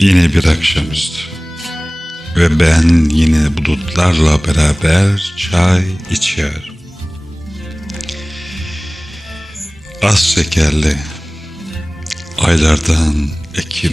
Yine bir akşamüstü. Ve ben yine bulutlarla beraber çay içiyorum. Az şekerli. Aylardan Ekim.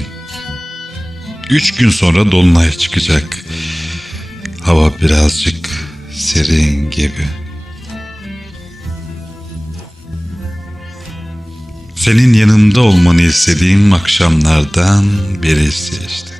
Üç gün sonra dolunay çıkacak. Hava birazcık serin gibi. Senin yanımda olmanı istediğim akşamlardan birisi işte.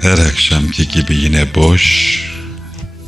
Her akşamki gibi yine boş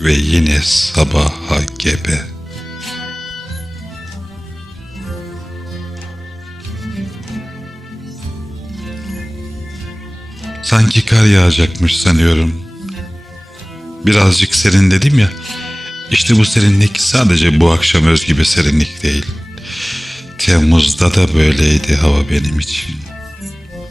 ve yine sabaha gebe. Sanki kar yağacakmış sanıyorum. Birazcık serin dedim ya. İşte bu serinlik sadece bu akşam özgü bir serinlik değil. Temmuz'da da böyleydi hava benim için.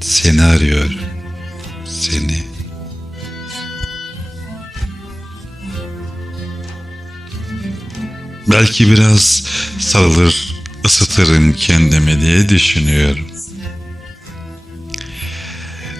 Seni arıyorum. Seni. Belki biraz sarılır, ısıtırım kendimi diye düşünüyorum.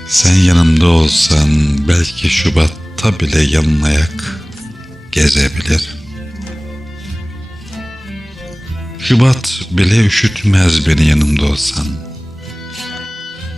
Sen yanımda olsan belki Şubat'ta bile yanın ayak gezebilir. Şubat bile üşütmez beni yanımda olsan.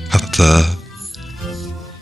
Hatta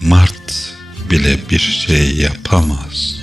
Mart bile bir şey yapamaz.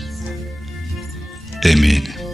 Eminim.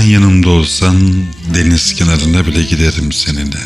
Sen yanımda olsan deniz kenarına bile giderim seninle.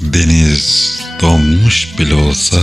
Deniz donmuş bile olsa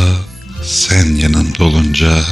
sen yanımda olunca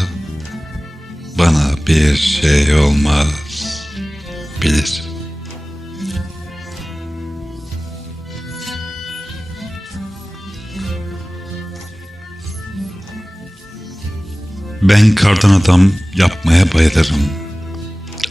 bana bir şey olmaz. Bilir. Ben kardan adam yapmaya bayılırım.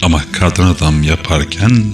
Ama kardan adam yaparken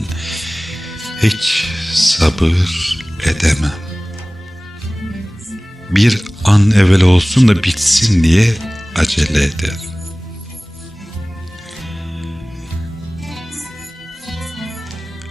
hiç sabır edemem. Bir an evvel olsun da bitsin diye acele eder.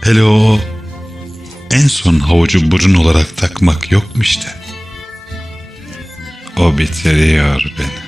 Hele o en son havucu burun olarak takmak yok mu işte? O bitiriyor beni.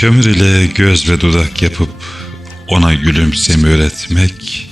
Kömür ile göz ve dudak yapıp ona gülümsemi öğretmek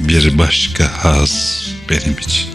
bir başka haz benim için.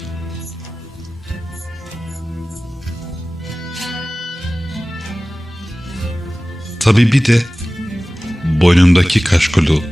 Tabii bir de boynundaki kaşkolu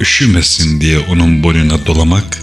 üşümesin diye onun boynuna dolamak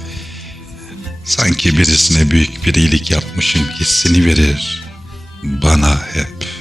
sanki birisine büyük bir iyilik yapmışım hissini verir bana hep.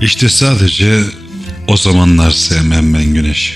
İşte sadece o zamanlar sevmem ben güneşi.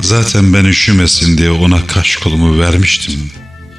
Zaten ben üşümesin diye ona kaş kolumu vermiştim.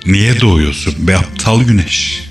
Niye doğuyorsun be aptal güneş?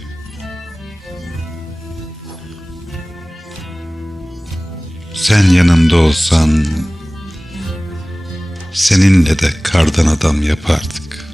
Sen yanımda olsan seninle de kardan adam yapardık.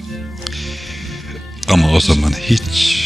Ama o zaman hiç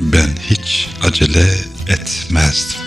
ben hiç acele etmezdim.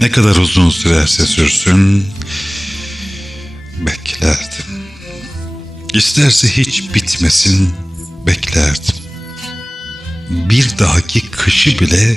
Ne kadar uzun sürerse sürsün beklerdim. İsterse hiç bitmesin beklerdim. Bir dahaki kışı bile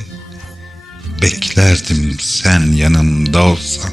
beklerdim sen yanımda olsan.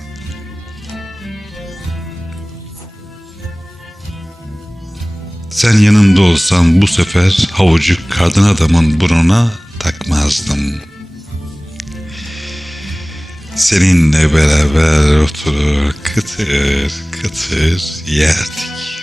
Sen yanımda olsan bu sefer havucu kadın adamın burnuna takmazdım. Seninle beraber oturur kıtır kıtır yerdik.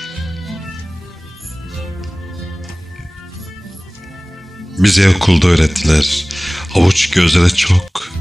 Bize okulda öğrettiler. Havuç gözlere çok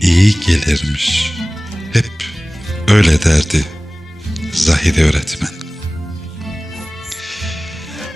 iyi gelirmiş. Hep öyle derdi Zahide öğretmen.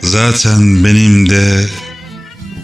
Zaten benim de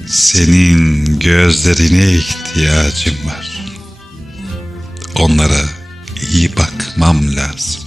Senin gözlerine ihtiyacım var. Onlara iyi bakmam lazım.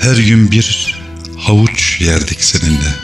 Her gün bir havuç yerdik seninle.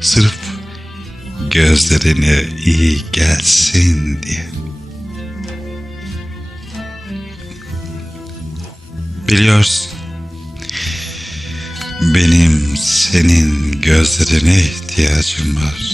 Sırf gözlerine iyi gelsin diye. Biliyorsun. Benim senin gözlerine ihtiyacım var.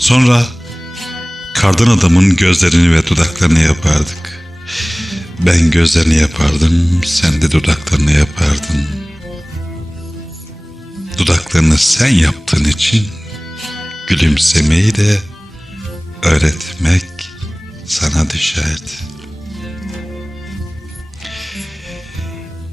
Sonra kardan adamın gözlerini ve dudaklarını yapardık. Ben gözlerini yapardım, sen de dudaklarını yapardın. Dudaklarını sen yaptığın için gülümsemeyi de öğretmek sana düşerdi.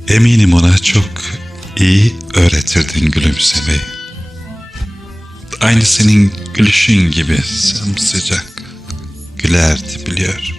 Eminim ona çok iyi öğretirdin gülümsemeyi. Aynı senin gülüşün gibi sımsıcak gülerdi biliyorum.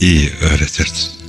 İyi öğretirdin.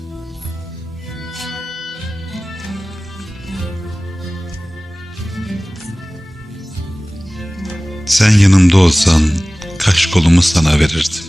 Sen yanımda olsan kaş kolumu sana verirdim.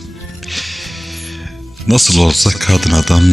Nasıl olsa kadın adam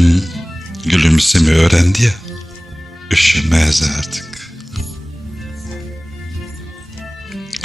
gülümsemi öğrendi ya, üşümez artık.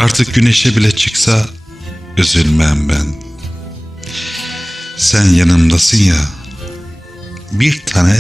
Artık güneşe bile çıksa üzülmem ben. Sen yanımdasın ya, bir tane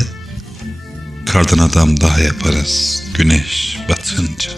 kardan adam daha yaparız güneş batınca.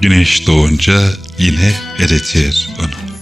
Güneş doğunca yine eritir onu.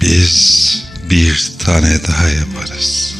Biz bir tane daha yaparız.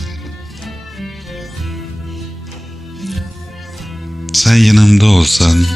Sen yanımda olsan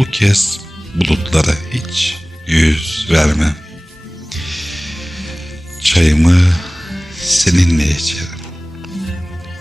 bu kez bulutlara hiç yüz vermem. Çayımı seninle içerim.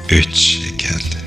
Üç şekerli.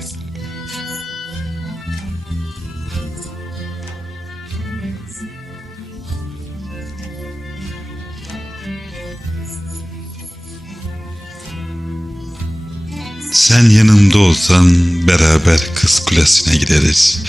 Sen yanımda olsan beraber kız kulesine gideriz.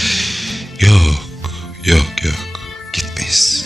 Yok, yok, yok. Gitmeyiz.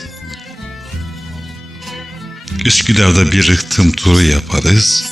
Üsküdar'da bir rıhtım turu yaparız.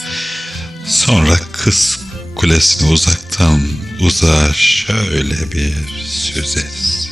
Sonra kız kulesine uzaktan uzağa şöyle bir süzeriz.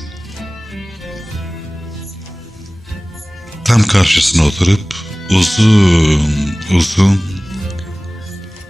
Tam karşısına oturup uzun uzun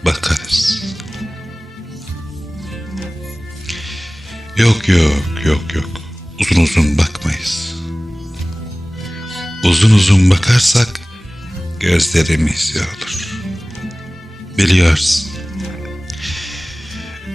bakarız. Yok yok yok yok. Uzun uzun bakmayız. Uzun uzun bakarsak gözlerimiz yorulur. Biliyorsun.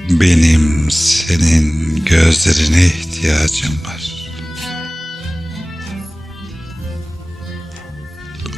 Benim senin gözlerine ihtiyacım var.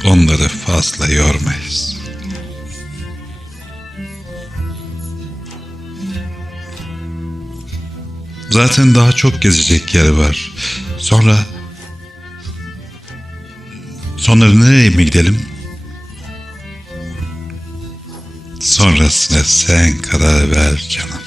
Onları fazla yormayız. Zaten daha çok gezecek yer var. Sonra sonra nereye mi gidelim? Sonrasına sen karar ver canım.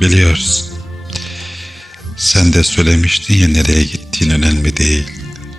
Biliyorsun. Sen de söylemiştin ya nereye gittiğin önemli değil.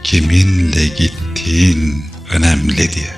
Kiminle gittiğin önemli diye.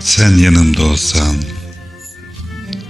Sen yanımda olsan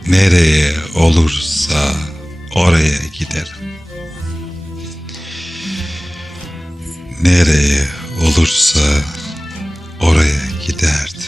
nereye olursa oraya giderim. Nereye olursa oraya giderdim.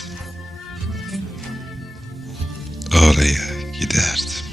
Oraya giderdim.